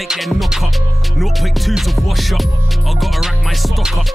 Flake then knock up. 0.2s of wash up. I gotta rack my stock up.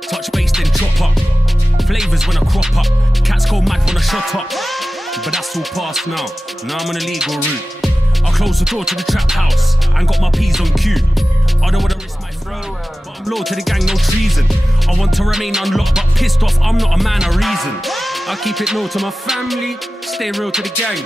Touch base then chop up. Flavors when I crop up. Cats go mad when I shut up. But that's all past now. Now I'm on a legal route. I close the door to the trap house and got my P's on cue. I don't wanna risk my throne, but I'm loyal to the gang, no treason. I want to remain unlocked, but pissed off, I'm not a man of reason. I keep it low to my family, stay real to the gang.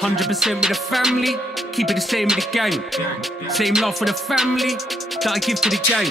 100% with the family, keep it the same with the gang. Same love for the family that I give to the gang.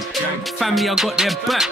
Family, I got their back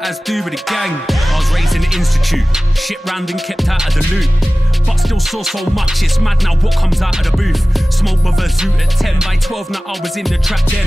as do with the gang. I was raised in the institute, shit round and kept out of the loop. But still saw so much, it's mad now what comes out of the booth. Smoke with a zoot at 10 by 12, now I was in the trap then.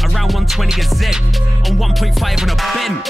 Around 120 a Z, on 1.5 on a Ben.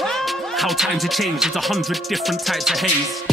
How times have changed, there's a hundred different types of haze.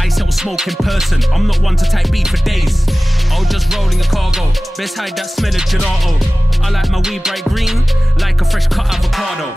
I sell smoke in person, I'm not one to type B for days. I'll just rolling a cargo, best hide that smell of gelato. I like my weed bright green, like a fresh cut avocado.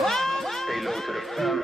Stay low to the fam.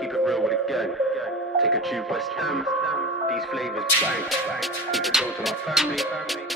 Keep it real with the gang. Take a tube West Ham. These flavors bang. Keep it low to my family.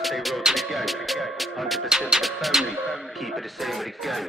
Stay real to the gang. 100% to the family. Keep it the same with the gang.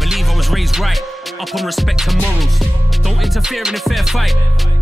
Believe I was raised right, up on respect and morals. Don't interfere in a fair fight.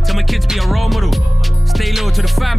Tell my kids be a role model. Stay loyal to the fam.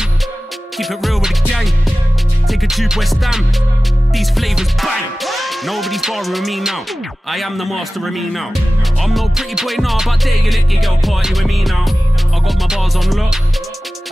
Keep it real with the gang. Take a tube West Ham. These flavors bang. Nobody's borrowing me now. I am the master of me now. I'm no pretty boy now, but there you let your girl party with me now. I got my bars on lock,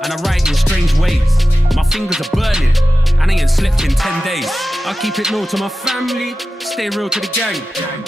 and I write in strange ways. My fingers are burning, and I ain't slept in 10 days. I keep it low to my family, stay real to the gang.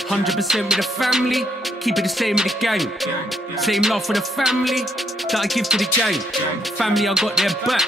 100% with the family, keep it the same with the gang. Same love for the family that I give to the gang. Family, I got their back,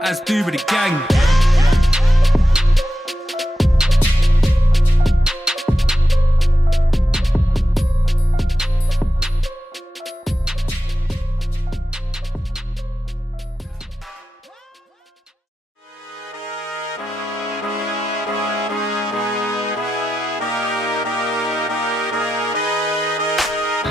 as do with the gang.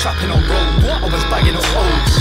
Trapping on road, I was bagging up O's.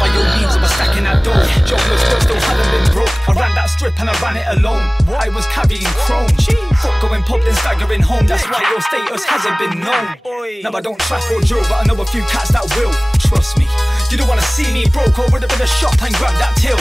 By your means, I was stacking that dough. Jobless, but still hadn't been broke. I ran that strip and I ran it alone. I was carrying chrome. Foot going pub, then staggering home. That's why your status hasn't been known. Now I don't trap or drill, but I know a few cats that will. Trust me, you don't wanna see me broke or would have been a shop and grab that till.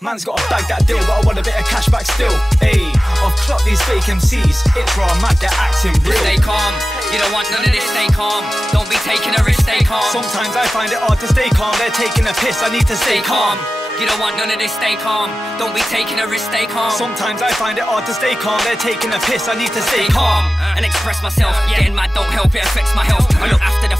Man's got to bag that deal, but I want a bit of cash back still. Ayy, I've clocked these fake MCs. It's raw, mad, they're acting real. Stay calm, you don't want none of this, stay calm. Don't be taking a risk, stay calm. Sometimes I find it hard to stay calm. They're taking a piss, I need to stay Stay calm, you don't want none of this, stay calm. Don't be taking a risk, stay calm. Sometimes I find it hard to stay calm. They're taking a piss, I need to stay Stay calm. calm and express myself. Yeah. Getting mad don't help, it affects my health.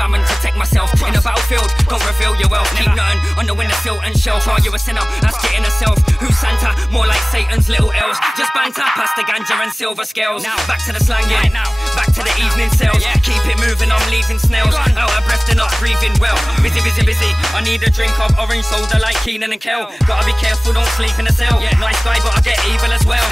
I look after the famine, protect myself. In the battlefield, don't reveal your wealth. Keep nothing on the windowsill and shelf. Are you a sinner? That's getting a self. Who's Santa? More like Satan's little elves. Just banter past the ganja and silver scales. Now back to the slang, yeah. Now back to the evening sales. Yeah. Keep it moving, I'm leaving snails. Out of breath, they're not breathing well. Busy, busy, busy. I need a drink of orange soda like Keenan and Kel. Gotta be careful, don't sleep in the cell. Yeah. Nice guy, but I get evil as well.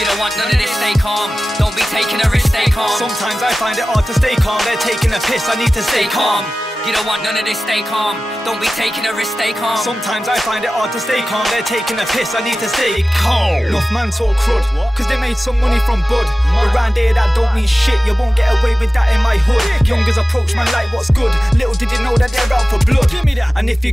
You don't want none of this, stay calm. Don't be taking a risk, stay calm. Sometimes I find it hard to stay calm. They're taking a piss, I need to Stay calm. You don't want none of this, stay calm. Don't be taking a risk, stay calm. Sometimes I find it hard to stay calm. They're taking a piss, I need to stay calm. Enough man talk crud, cause they made some money from bud. Around here that don't mean shit, you won't get away with that in my hood. Youngers approach man like what's good. Little did you know that they're out for blood. Give me that. And if you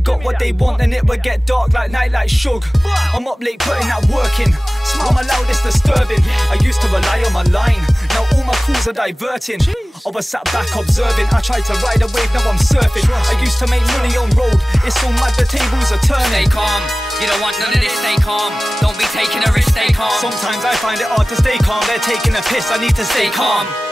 got what they want, then it will get dark like night like shug. I'm up late putting that work in. Smile my loudest disturbing. I used to rely on my line, now all my calls are diverting. I was sat back observing. I tried to ride a wave, now I'm surfing. I used to make money on road. It's so mad the tables are turning. Stay calm. You don't want none of this, stay calm. Don't be taking a risk, stay calm. Sometimes I find it hard to stay calm. They're taking a piss. I need to stay Stay calm. calm.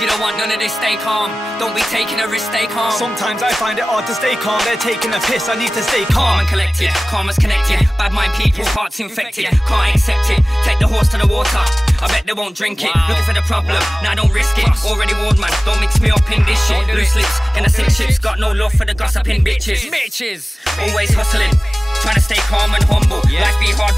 You don't want none of this, stay calm. Don't be taking a risk, stay calm. Sometimes I find it hard to stay calm. They're taking a piss. I need to stay Calm calm. and collected, calm as connected. Bad mind people, hearts infected. Can't accept it. Take the horse to the water. I bet they won't drink it. Looking for the problem, now don't risk it. Already warned, man. Don't mix me up in this shit. Loose lips, gonna sink ships. Got no love for the gossiping bitches. Bitches. Always hustling. Trying to stay calm and humble. Life be hard,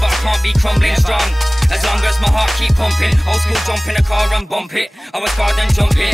but I can't be crumbling strong. As long as my heart keep pumping, old school jump in a car and bump it. I was scarred and jumping.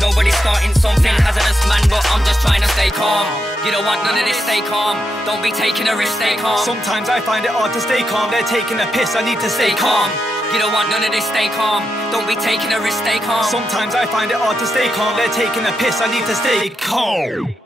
Nobody's starting something hazardous, man, but I'm just trying to stay calm. You don't want none of this, stay calm. Don't be taking a risk, stay calm. Sometimes I find it hard to stay calm. They're taking a piss, I need to stay calm. You don't want none of this, stay calm. Don't be taking a risk, stay calm. Sometimes I find it hard to stay calm. They're taking a piss, I need to stay calm.